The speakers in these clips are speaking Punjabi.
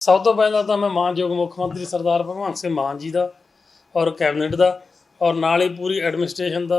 ਸਭ ਤੋਂ ਪਹਿਲਾਂ ਤਾਂ ਮੈਂ ਮਾਨਯੋਗ ਮੁੱਖ ਮੰਤਰੀ ਸਰਦਾਰ ਭਗਵੰਤ ਸਿੰਘ ਮਾਨ ਜੀ ਦਾ ਔਰ ਕੈਬਨਿਟ ਦਾ ਔਰ ਨਾਲ ਹੀ ਪੂਰੀ ਐਡਮਿਨਿਸਟ੍ਰੇਸ਼ਨ ਦਾ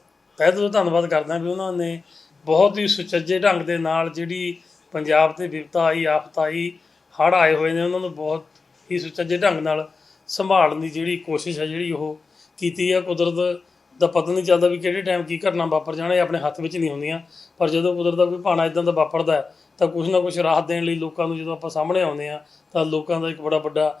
ਤਹਿ ਦਿਲੋਂ ਧੰਨਵਾਦ ਕਰਦਾ ਵੀ ਉਹਨਾਂ ਨੇ ਬਹੁਤ ਹੀ ਸੁਚੱਜੇ ਢੰਗ ਦੇ ਨਾਲ ਜਿਹੜੀ ਪੰਜਾਬ ਤੇ ਵਿਪਤਾ ਆਈ ਆਫਤ ਆਈ ਹੜ੍ਹ ਆਏ ਹੋਏ ਨੇ ਉਹਨਾਂ ਨੂੰ ਬਹੁਤ ਹੀ ਸੁਚੱਜੇ ਢੰਗ ਨਾਲ ਸੰਭਾਲਣ ਦੀ ਜਿਹੜੀ ਕੋਸ਼ਿਸ਼ ਹੈ ਜਿਹੜੀ ਉਹ ਕੀਤੀ ਆ ਕੁਦਰਤ ਦਾ ਪਤਾ ਨਹੀਂ ਚੱਲਦਾ ਵੀ ਕਿਹੜੇ ਟਾਈਮ ਕੀ ਘਟਨਾ ਵਾਪਰ ਜਾਣਾ ਇਹ ਆਪਣੇ ਹੱਥ ਵਿੱਚ ਨਹੀਂ ਹੁੰਦੀਆਂ ਪਰ ਜਦੋਂ ਕੁਦਰਤ ਦਾ ਕੋਈ ਭਾਣਾ ਇਦਾਂ ਦਾ ਵਾਪਰਦਾ ਹੈ, ਤਾਂ ਕੁਝ ਨਾ ਕੁਝ ਰਾਹਤ ਦੇਣ ਲਈ ਲੋਕਾਂ ਨੂੰ ਜਦੋਂ ਆਪਾਂ ਸਾਹਮਣੇ ਆਉਂਦੇ ਆ ਤਾਂ ਲੋਕਾਂ ਦਾ ਇੱਕ ਬੜਾ ਵੱਡਾ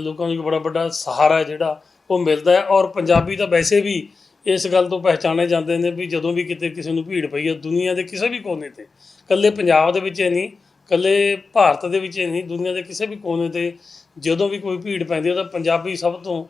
ਲੋਕਾਂ ਨੂੰ ਇੱਕ ਬੜਾ ਵੱਡਾ ਸਹਾਰਾ ਜਿਹੜਾ ਉਹ ਮਿਲਦਾ ਹੈ। ਔਰ ਪੰਜਾਬੀ ਤਾਂ ਵੈਸੇ ਵੀ ਇਸ ਗੱਲ ਤੋਂ ਪਹਿਚਾਣੇ ਜਾਂਦੇ ਨੇ ਵੀ ਜਦੋਂ ਵੀ ਕਿਤੇ ਕਿਸੇ ਨੂੰ ਭੀੜ ਪਈ ਹੈ, ਦੁਨੀਆ ਦੇ ਕਿਸੇ ਵੀ ਕੋਨੇ ਤੇ, ਇਕੱਲੇ ਪੰਜਾਬ ਦੇ ਵਿੱਚ ਹੀ ਨਹੀਂ, ਇਕੱਲੇ ਭਾਰਤ ਦੇ ਵਿੱਚ ਹੀ ਨਹੀਂ, ਦੁਨੀਆ ਦੇ ਕਿਸੇ ਵੀ ਕੋਨੇ ਤੇ ਜਦੋਂ ਵੀ ਕੋਈ ਭੀੜ ਪੈਂਦੀ ਹੈ, ਤਾਂ ਪੰਜਾਬੀ ਸਭ ਤੋਂ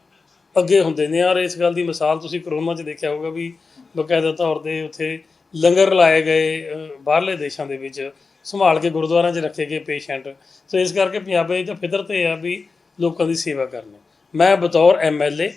ਅੱਗੇ ਹੁੰਦੇ ਨੇ। ਔਰ ਇਸ ਗੱਲ ਦੀ ਮਿਸਾਲ ਤੁਸੀਂ ਕਰੋਨਾ 'ਚ ਦੇਖਿਆ ਹੋਊਗਾ ਵੀ ਬਕਾਇਦਾ ਤੌਰ ਤੇ ਉੱਥੇ ਲੰਗਰ ਲਾਏ ਗਏ ਬਾਹਰਲੇ ਦੇਸ਼ਾਂ ਦੇ ਵਿੱਚ। ਸੰਭਾਲ ਕੇ ਗੁਰਦੁਆਰਿਆਂ 'ਚ ਰੱਖੇ ਗਏ ਪੇਸ਼ੈਂਟ ਸੋ ਇਸ ਕਰਕੇ ਪੰਜਾਬੀਆਂ ਦੀ ਤਾਂ ਫਿਤਰਤ ਇਹ ਆ ਵੀ ਲੋਕਾਂ ਦੀ ਸੇਵਾ ਕਰਨੀ। ਮੈਂ ਬਤੌਰ ਐਮਐਲਏ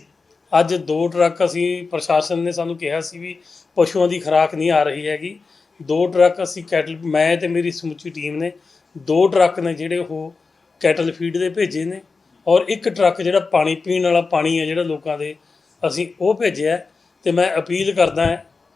ਅੱਜ ਦੋ ਟਰੱਕ ਅਸੀਂ ਪ੍ਰਸ਼ਾਸਨ ਨੇ ਸਾਨੂੰ ਕਿਹਾ ਸੀ ਵੀ ਪਸ਼ੂਆਂ ਦੀ ਖੁਰਾਕ ਨਹੀਂ ਆ ਰਹੀ ਹੈਗੀ। ਦੋ ਟਰੱਕ ਅਸੀਂ ਕੈਟਲ, ਮੈਂ ਤੇ ਮੇਰੀ ਸਮੁੱਚੀ ਟੀਮ ਨੇ ਦੋ ਟਰੱਕ ਨੇ ਜਿਹੜੇ ਉਹ ਕੈਟਲ ਫੀਡ ਦੇ ਭੇਜੇ ਨੇ ਔਰ ਇੱਕ ਟਰੱਕ ਜਿਹੜਾ ਪਾਣੀ ਪੀਣ ਵਾਲਾ ਪਾਣੀ ਹੈ ਜਿਹੜਾ ਲੋਕਾਂ ਦੇ ਅਸੀਂ ਉਹ ਭੇਜਿਆ ਹੈ। ਤੇ ਮੈਂ ਅਪੀਲ ਕਰਦਾ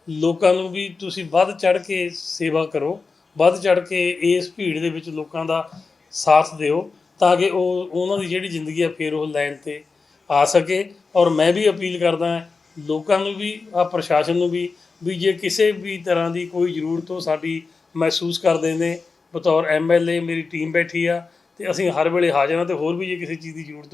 ਲੋਕਾਂ ਨੂੰ ਵੀ ਤੁਸੀਂ ਵੱਧ ਚੜ ਕੇ ਸੇਵਾ ਕਰੋ। ਵੱਧ ਚੜ ਕੇ ਇਸ ਭੀੜ ਦੇ ਵਿੱਚ ਲੋਕਾਂ ਦਾ ਸਾਥ ਦਿਓ ਤਾਂ ਕਿ ਉਹ, ਉਹਨਾਂ ਦੀ ਜਿਹੜੀ ਜ਼ਿੰਦਗੀ ਆ ਫਿਰ ਉਹ ਲਾਈਨ ਤੇ ਆ ਸਕੇ। ਔਰ ਮੈਂ ਵੀ ਅਪੀਲ ਕਰਦਾ ਲੋਕਾਂ ਨੂੰ ਵੀ ਆ ਪ੍ਰਸ਼ਾਸਨ ਨੂੰ ਵੀ ਵੀ ਜੇ ਕਿਸੇ ਵੀ ਤਰ੍ਹਾਂ ਦੀ ਕੋਈ ਜ਼ਰੂਰਤ ਹੋ ਸਾਡੀ ਮਹਿਸੂਸ ਕਰਦੇ ਨੇ, ਬਤੌਰ ਐਮਐਲਏ ਮੇਰੀ ਟੀਮ ਬੈਠੀ ਆ ਤੇ ਅਸੀਂ ਹਰ ਵੇਲੇ ਹਾਜ਼ਰ ਹਾਂ ਤੇ ਹੋਰ ਵੀ ਜੇ ਕਿਸੇ ਚੀਜ਼ ਦੀ ਜ਼ਰੂਰਤ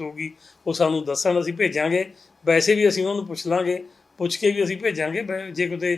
ਹੋਊਗੀ, ਉਹ ਸਾਨੂੰ ਦੱਸਣ, ਅਸੀਂ ਭੇਜਾਂਗੇ। ਵੈਸੇ ਵੀ ਅਸੀਂ ਉਹਨਾਂ ਨੂੰ ਪੁੱਛ ਲਾਂਗੇ, ਪੁੱਛ ਕੇ ਵੀ ਅਸੀਂ ਭੇਜਾਂਗੇ। ਜੇ ਕਿਤੇ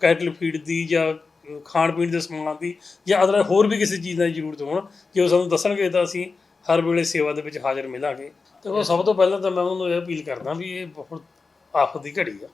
ਕੈਟਲ ਫੀਡ ਦੀ ਜਾਂ ਖਾਣ ਪੀਣ ਦੇ ਸਮਾਨ ਦੀ ਜਾਂ ਅਦਰ ਹੋਰ ਵੀ ਕਿਸੇ ਚੀਜ਼ ਦੀ ਜ਼ਰੂਰਤ ਹੋਣ ਜੇ ਉਹ ਸਾਨੂੰ ਦੱਸਣਗੇ ਤਾਂ ਅਸੀਂ ਹਰ ਵੇਲੇ ਸੇਵਾ ਦੇ ਵਿੱਚ ਹਾਜ਼ਰ ਮਿਲਾਂਗੇ। ਤੇ ਉਹ ਸਭ ਤੋਂ ਪਹਿਲਾਂ ਤਾਂ ਮੈਂ ਉਹਨਾਂ ਨੂੰ ਇਹ ਅਪੀਲ ਕਰਦਾ ਵੀ ਇਹ ਬਹੁਤ ਆਫਤ ਦੀ ਘੜੀ ਆ।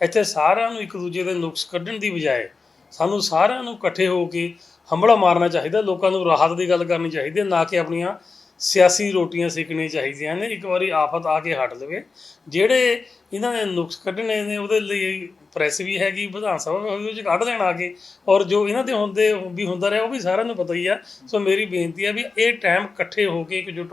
ਇੱਥੇ ਸਾਰਿਆਂ ਨੂੰ ਇੱਕ ਦੂਜੇ ਦੇ ਨੁਕਸ ਕੱਢਣ ਦੀ ਬਜਾਏ ਸਾਨੂੰ ਸਾਰਿਆਂ ਨੂੰ ਇਕੱਠੇ ਹੋ ਕੇ ਹੰਬੜਾ ਮਾਰਨਾ ਚਾਹੀਦਾ, ਲੋਕਾਂ ਨੂੰ ਰਾਹਤ ਦੀ ਗੱਲ ਕਰਨੀ ਚਾਹੀਦੀ ਹੈ, ਨਾ ਕਿ ਆਪਣੀਆਂ ਸਿਆਸੀ ਰੋਟੀਆਂ ਸੇਕਣੀਆਂ ਚਾਹੀਦੀਆਂ ਨੇ, ਇੱਕ ਵਾਰੀ ਆਫਤ ਆ ਕੇ ਹਟ ਲਵੇ। ਜਿਹੜੇ ਇਹਨਾਂ ਨੇ ਨੁਕਸ ਕੱਢਣੇ ਨੇ, ਉਹਦੇ ਲਈ ਪ੍ਰੈਸ ਵੀ ਹੈਗੀ, ਵਿਧਾਨ ਸਭਾ ਵੀ ਉਹਦੇ ਵਿੱਚ ਕੱਢ ਦੇਣ ਆ ਕੇ। ਔਰ ਜੋ ਇਹਨਾਂ ਦੇ ਹੁੰਦੇ ਵੀ ਹੁੰਦਾ ਰਿਹਾ, ਉਹ ਵੀ ਸਾਰਿਆਂ ਨੂੰ ਪਤਾ ਹੀ ਆ। ਸੋ ਮੇਰੀ ਬੇਨਤੀ ਆ ਵੀ ਇਹ ਟਾਈਮ ਇਕੱਠੇ ਹੋ ਕੇ, ਇਕਜੁੱਟ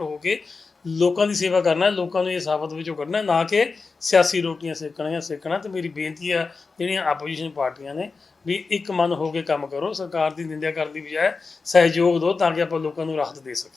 ਹੋ ਕੇ ਲੋਕਾਂ ਦੀ ਸੇਵਾ ਕਰਨਾ, ਲੋਕਾਂ ਨੂੰ ਇਸ ਆਫਤ ਵਿੱਚੋਂ ਕੱਢਣਾ, ਨਾ ਕਿ ਸਿਆਸੀ ਰੋਟੀਆਂ ਸੇਕਣੀਆਂ ਸੇਕਣਾ। ਤੇ ਮੇਰੀ ਬੇਨਤੀ ਆ, ਜਿਹੜੀਆਂ ਆਪੋਜੀਸ਼ਨ ਪਾਰਟੀਆਂ ਨੇ, ਵੀ ਇੱਕ ਮਨ ਹੋ ਕੇ ਕੰਮ ਕਰੋ, ਸਰਕਾਰ ਦੀ ਨਿੰਦਿਆ ਕਰਨ ਦੀ ਬਜਾਏ ਸਹਿਯੋਗ ਦਿਓ ਤਾਂ ਕਿ ਆਪਾਂ ਲੋਕਾਂ ਨੂੰ ਰਾਹਤ ਦੇ ਸਕੀਏ।